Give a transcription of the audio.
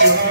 Krishna